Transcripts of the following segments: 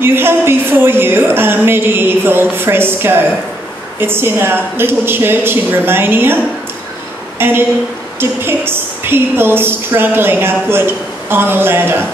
You have before you a medieval fresco. It's in a little church in Romania and it depicts people struggling upward on a ladder,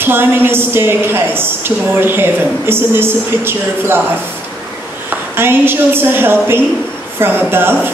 climbing a staircase toward heaven. Isn't this a picture of life? Angels are helping from above,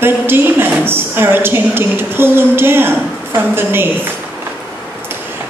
but demons are attempting to pull them down from beneath.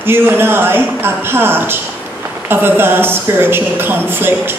You and I are part of a vast spiritual conflict.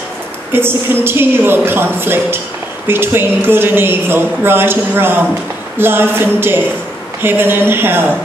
It's a continual conflict between good and evil, right and wrong, life and death, heaven and hell,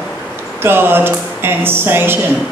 God and Satan.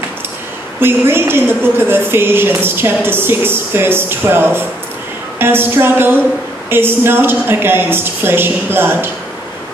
We read in the book of Ephesians, chapter 6, verse 12 Our struggle is not against flesh and blood,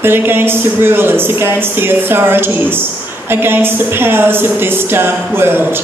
but against the rulers, against the authorities, against the powers of this dark world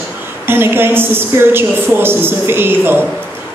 and against the spiritual forces of evil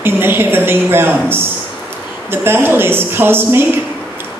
in the heavenly realms. The battle is cosmic.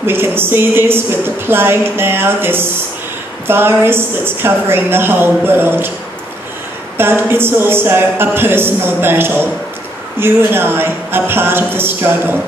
We can see this with the plague now, this virus that's covering the whole world. But it's also a personal battle. You and I are part of the struggle.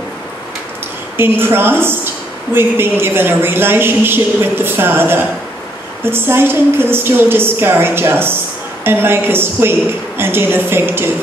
In Christ, we've been given a relationship with the Father, but Satan can still discourage us and make us weak and ineffective,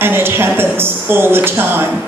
and it happens all the time.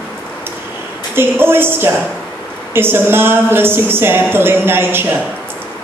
The oyster is a marvellous example in nature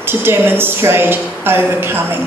to demonstrate overcoming.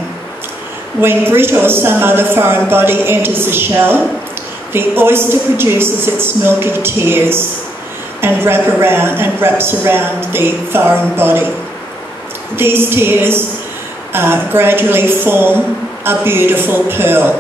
When grit or some other foreign body enters the shell, the oyster produces its milky tears and wrap around and wraps around the foreign body. These tears uh, gradually form a beautiful pearl.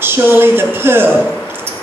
Surely the pearl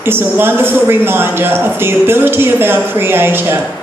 is a wonderful reminder of the ability of our Creator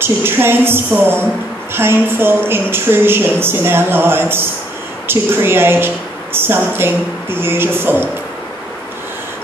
to transform painful intrusions in our lives to create something beautiful.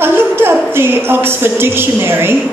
I looked up the Oxford Dictionary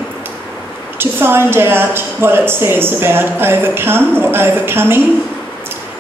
to find out what it says about overcome or overcoming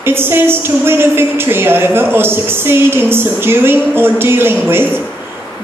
it says to win a victory over or succeed in subduing or dealing with,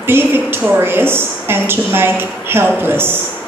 be victorious, and to make helpless.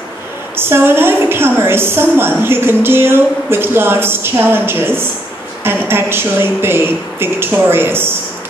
So, an overcomer is someone who can deal with life's challenges and actually be victorious.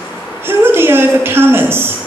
Who are the overcomers?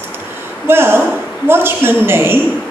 Well, Watchman Nee,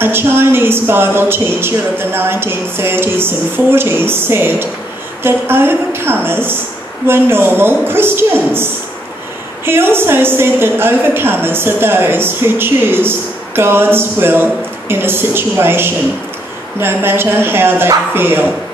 a Chinese Bible teacher of the 1930s and 40s, said that overcomers were normal Christians. He also said that overcomers are those who choose God's will in a situation, no matter how they feel.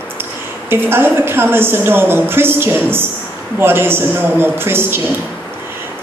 If overcomers are normal Christians, what is a normal Christian?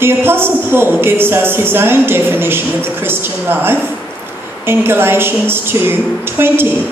The Apostle Paul gives us his own definition of the Christian life in Galatians 2:20,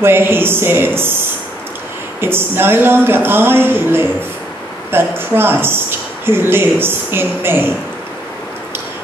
where he says, It's no longer I who live, but Christ who lives in me.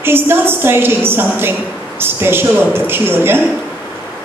He's not stating something special or peculiar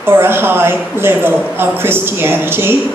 or a high level of Christianity.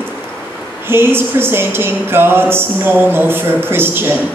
He's presenting God's normal for a Christian,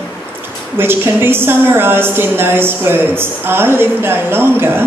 which can be summarized in those words I live no longer,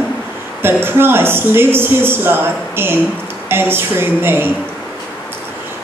but Christ lives his life in and through me.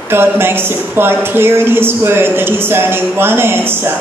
God makes it quite clear in His Word that He's only one answer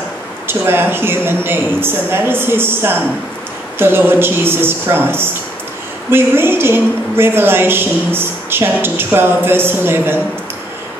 to our human needs, and that is His Son, the Lord Jesus Christ. We read in Revelations chapter 12, verse 11,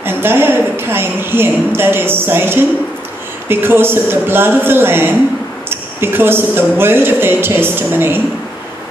and they overcame him, that is Satan, because of the blood of the Lamb, because of the word of their testimony,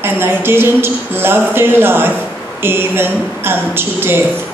and they didn't love their life even unto death.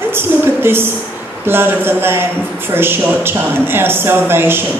Let's look at this blood of the Lamb for a short time, our salvation.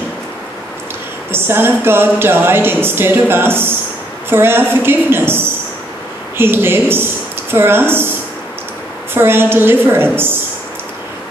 The Son of God died instead of us for our forgiveness. He lives for us, for our deliverance.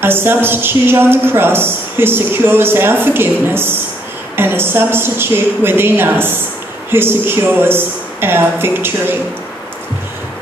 A substitute on the cross who secures our forgiveness, and a substitute within us who secures our victory.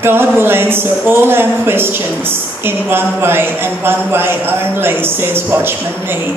God will answer all our questions in one way and one way only, says Watchman Nee,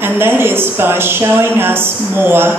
and that is by showing us more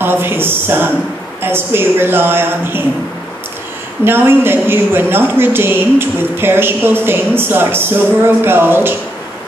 of His Son as we rely on Him. knowing that you were not redeemed with perishable things like silver or gold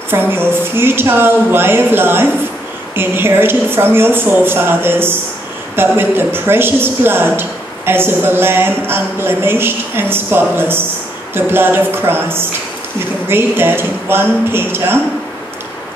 from your futile way of life inherited from your forefathers, but with the precious blood as of a lamb unblemished and spotless, the blood of Christ. You can read that in 1 Peter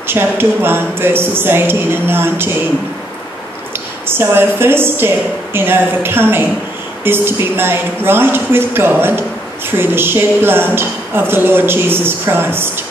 chapter 1 verses 18 and 19. So our first step in overcoming is to be made right with God through the shed blood of the Lord Jesus Christ.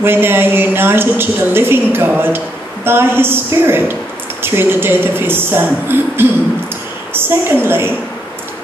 We're now united to the living God by his Spirit through the death of his Son. Secondly,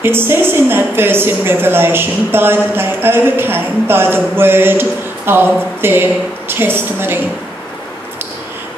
it says in that verse in Revelation, by they overcame by the word of their testimony.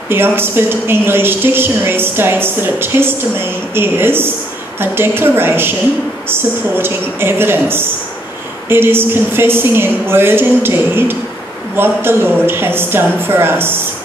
The Oxford English Dictionary states that a testimony is a declaration supporting evidence. It is confessing in word and deed what the Lord has done for us.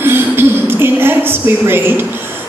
in Acts, we read,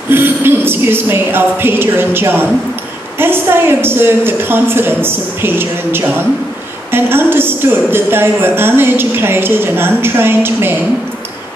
excuse me, of Peter and John. As they observed the confidence of Peter and John and understood that they were uneducated and untrained men,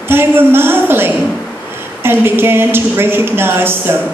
they were marvelling and began to recognize them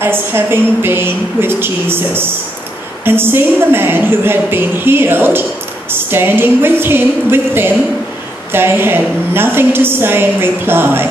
as having been with Jesus. And seeing the man who had been healed standing with him with them, they had nothing to say in reply.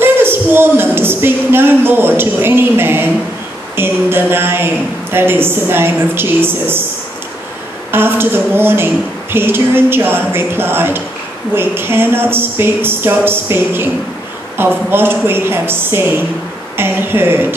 Let us warn them to speak no more to any man in the name, that is the name of Jesus. After the warning, Peter and John replied, We cannot speak, stop speaking of what we have seen and heard.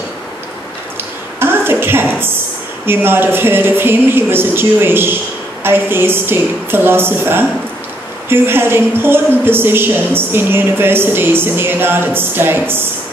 Arthur Katz, you might have heard of him, he was a Jewish atheistic philosopher who had important positions in universities in the United States.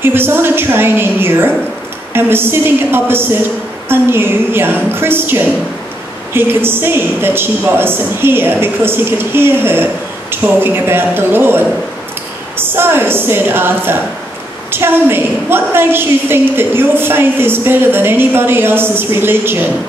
He was on a train in Europe and was sitting opposite a new young Christian. He could see that she wasn't here because he could hear her talking about the Lord. So, said Arthur, tell me, what makes you think that your faith is better than anybody else's religion?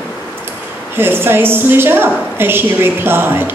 Her face lit up as she replied,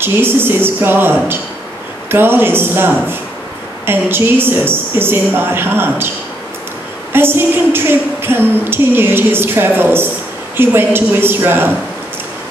Jesus is God. God is love. And Jesus is in my heart. As he continued his travels, he went to Israel.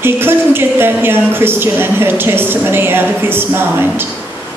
He couldn't get that young Christian and her testimony out of his mind.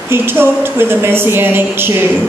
He talked with a Messianic Jew,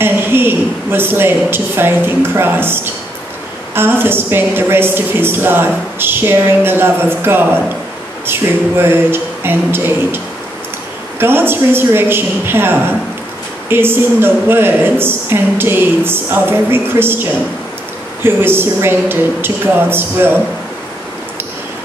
and he was led to faith in Christ. Arthur spent the rest of his life sharing the love of God through word and deed. God's resurrection power is in the words and deeds of every Christian who is surrendered to God's will.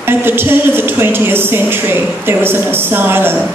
At the turn of the 20th century, there was an asylum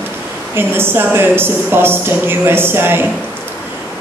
in the suburbs of Boston, USA.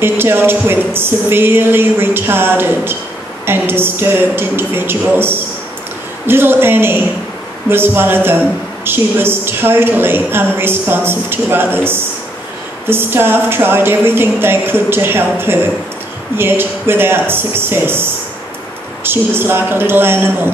It dealt with severely retarded and disturbed individuals. Little Annie was one of them. She was totally unresponsive to others. The staff tried everything they could to help her, yet without success. She was like a little animal.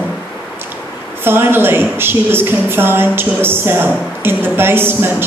Finally, she was confined to a cell in the basement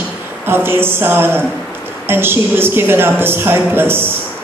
of the asylum, and she was given up as hopeless.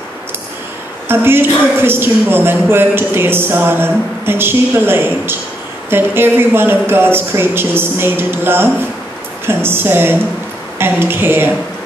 A beautiful Christian woman worked at the asylum, and she believed that every one of God's creatures needed love, concern, and care.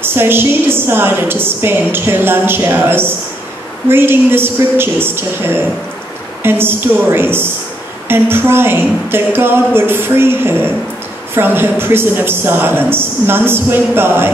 So she decided to spend her lunch hours reading the scriptures to her and stories and praying that God would free her from her prison of silence. Months went by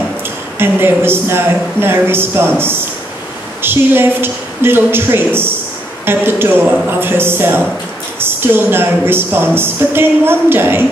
and there was no, no response. She left little treats at the door of her cell. Still no response. But then one day,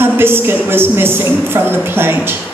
a biscuit was missing from the plate.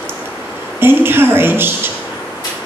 Encouraged,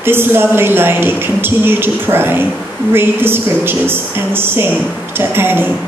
this lovely lady continued to pray, read the scriptures, and sing to Annie.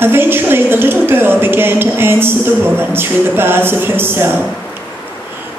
Eventually, the little girl began to answer the woman through the bars of her cell.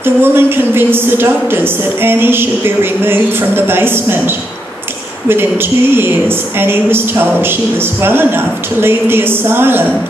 The woman convinced the doctors that Annie should be removed from the basement. Within two years, Annie was told she was well enough to leave the asylum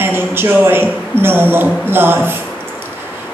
and enjoy normal life.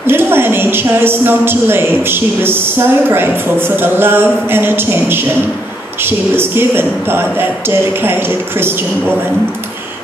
Little Annie chose not to leave. She was so grateful for the love and attention she was given by that dedicated Christian woman.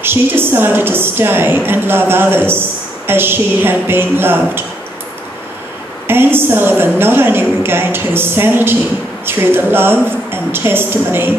She decided to stay and love others as she had been loved. Anne Sullivan not only regained her sanity through the love and testimony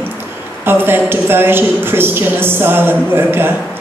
of that devoted Christian asylum worker,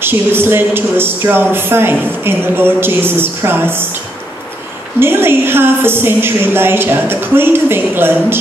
she was led to a strong faith in the Lord Jesus Christ. Nearly half a century later, the Queen of England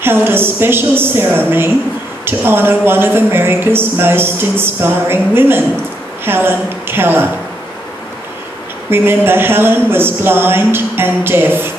held a special ceremony to honour one of America's most inspiring women, Helen Keller. Remember, Helen was blind and deaf.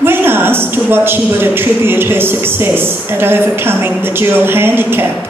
When asked to what she would attribute her success at overcoming the dual handicap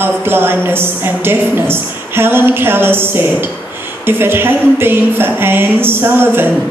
of blindness and deafness, Helen Keller said, If it hadn't been for Anne Sullivan,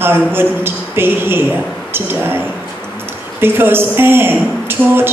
I wouldn't be here today. Because Anne taught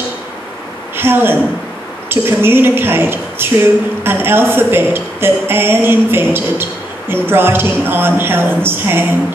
Helen to communicate through an alphabet that Anne invented in writing on Helen's hand.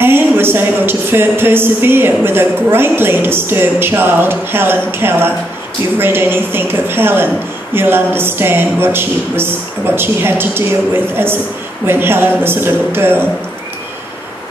Anne was able to persevere with a greatly disturbed child, Helen Keller. You've read anything of Helen, you'll understand what she was, what she had to deal with as when Helen was a little girl.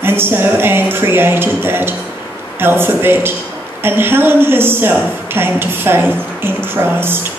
And so Anne created that alphabet, and Helen herself came to faith in Christ.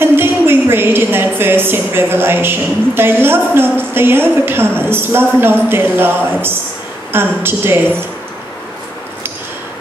And then we read in that verse in Revelation, they love not, the overcomers love not their lives unto death.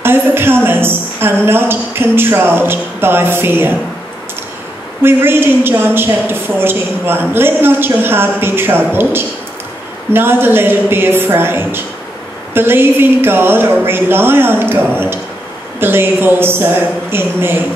Overcomers are not controlled by fear. We read in John chapter 14 1 Let not your heart be troubled, neither let it be afraid. Believe in God or rely on God, believe also in me.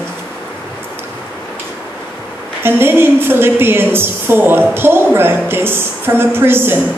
And then in Philippians 4, Paul wrote this from a prison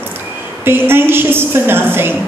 Be anxious for nothing,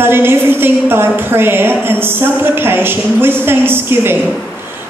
but in everything by prayer and supplication with thanksgiving,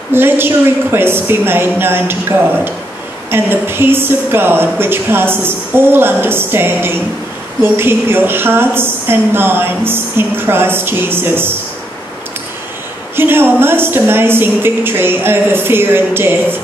let your requests be made known to God. And the peace of God, which passes all understanding, will keep your hearts and minds in Christ Jesus. You know, a most amazing victory over fear and death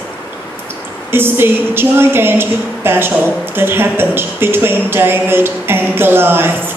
is the gigantic battle that happened between David and Goliath.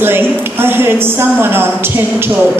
Recently, I heard someone on TED Talk,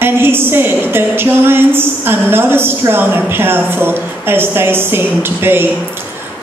and he said that giants are not as strong and powerful as they seem to be.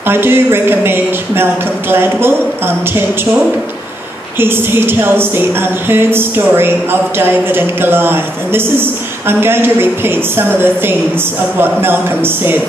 I do recommend Malcolm Gladwell on TED Talk. He, he tells the unheard story of David and Goliath. And this is, I'm going to repeat some of the things of what Malcolm said.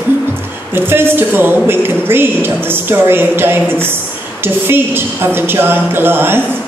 But first of all, we can read of the story of David's defeat of the giant Goliath.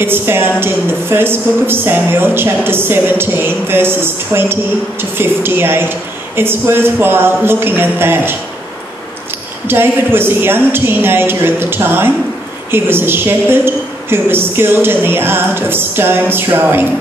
It's found in the first book of Samuel, chapter 17, verses 20 to 58. It's worthwhile looking at that. David was a young teenager at the time. He was a shepherd who was skilled in the art of stone throwing.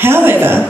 However,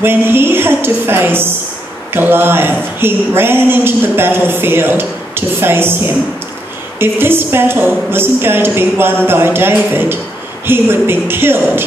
when he had to face Goliath, he ran into the battlefield to face him. If this battle wasn't going to be won by David, he would be killed,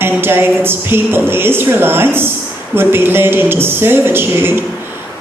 and David's people, the Israelites, would be led into servitude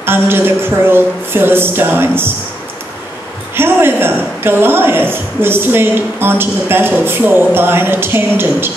under the cruel Philistines. However, Goliath was led onto the battle floor by an attendant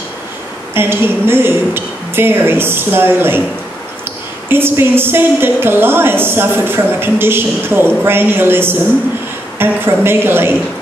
and he moved very slowly. It's been said that Goliath suffered from a condition called granulosa acromegaly.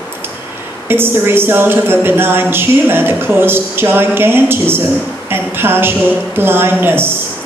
It's the result of a benign tumour that caused gigantism and partial blindness.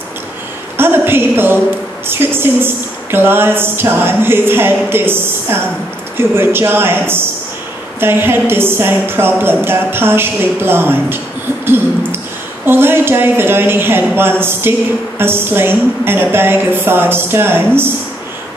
Other people, since Goliath's time, who've had this um, who were giants, they had this same problem. They were partially blind. Although David only had one stick, a sling, and a bag of five stones,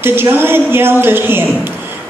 the giant yelled at him,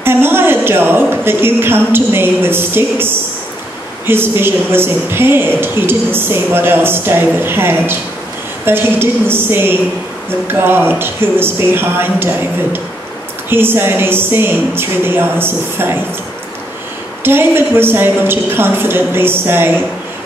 Am I a dog that you come to me with sticks? His vision was impaired. He didn't see what else David had. But he didn't see the God who was behind David. he's only seen through the eyes of faith. David was able to confidently say,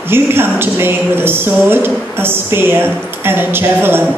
You come to me with a sword, a spear, and a javelin,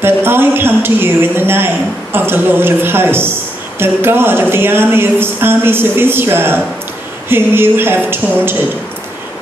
but I come to you in the name of the Lord of hosts, the God of the army of, armies of Israel, whom you have taunted.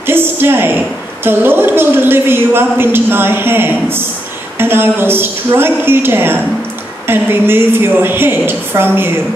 This day the Lord will deliver you up into my hands, and I will strike you down and remove your head from you.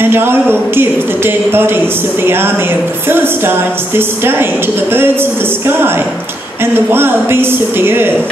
And I will give the dead bodies of the army of the Philistines this day to the birds of the sky and the wild beasts of the earth,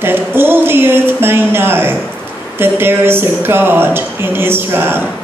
that all the earth may know that there is a God in Israel,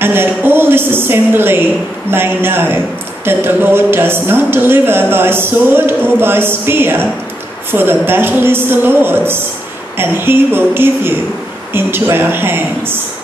and that all this assembly may know that the Lord does not deliver by sword or by spear, for the battle is the Lord's, and he will give you into our hands.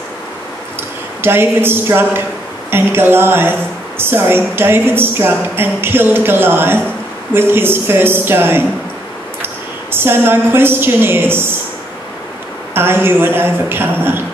David struck and Goliath, sorry, David struck and killed Goliath with his first stone. So my question is, are you an overcomer?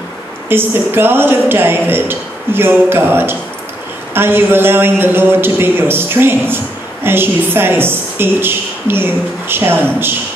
Is the God of David your God? Are you allowing the Lord to be your strength as you face each new challenge?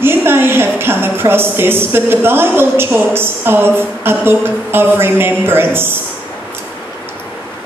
You may have come across this, but the Bible talks of a book of remembrance.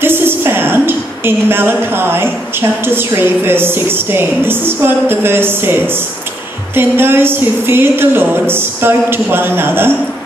This is found in Malachi chapter 3, verse 16. This is what the verse says Then those who feared the Lord spoke to one another,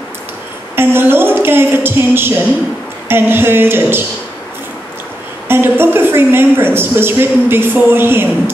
and the Lord gave attention and heard it and a book of remembrance was written before him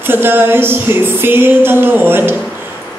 for those who fear the Lord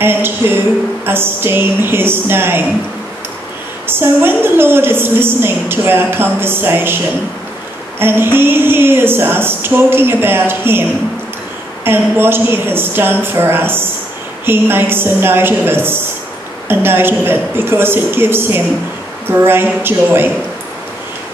and who esteem his name. So when the Lord is listening to our conversation and he hears us talking about him and what he has done for us, he makes a note of us, a note of it, because it gives him great joy.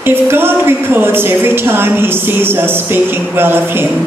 If God records every time he sees us speaking well of him,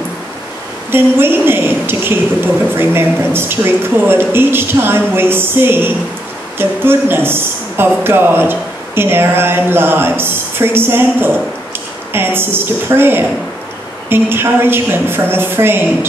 then we need to keep a book of remembrance to record each time we see the goodness of God in our own lives. For example, answers to prayer, encouragement from a friend,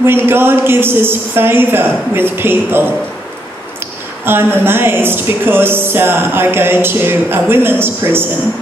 when God gives us favour with people. I'm amazed because uh, I go to a women's prison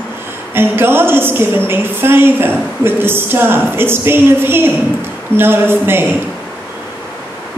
and God has given me favour with the staff. It's been of Him, not of me.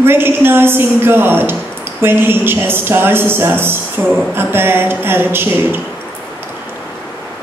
Recognising God when He chastises us for a bad attitude.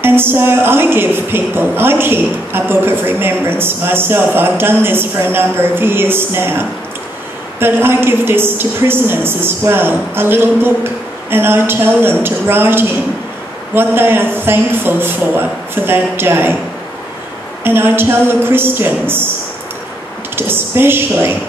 And so I give people, I keep a book of remembrance myself. I've done this for a number of years now. But I give this to prisoners as well, a little book, and I tell them to write in what they are thankful for for that day. And I tell the Christians, especially,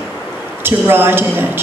to write in it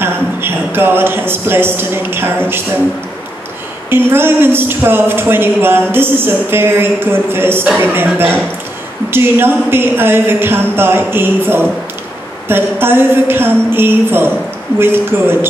um, how God has blessed and encouraged them. In Romans 12:21, this is a very good verse to remember. Do not be overcome by evil, but overcome evil with good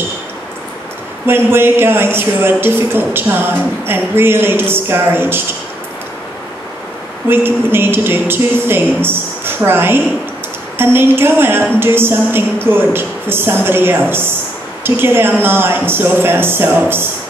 when we're going through a difficult time and really discouraged, we need to do two things pray and then go out and do something good for somebody else to get our minds off ourselves.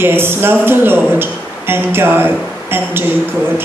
Yes, love the Lord and go and do good.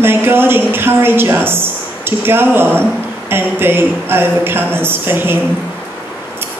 May God encourage us to go on and be overcomers for Him.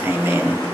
Amen.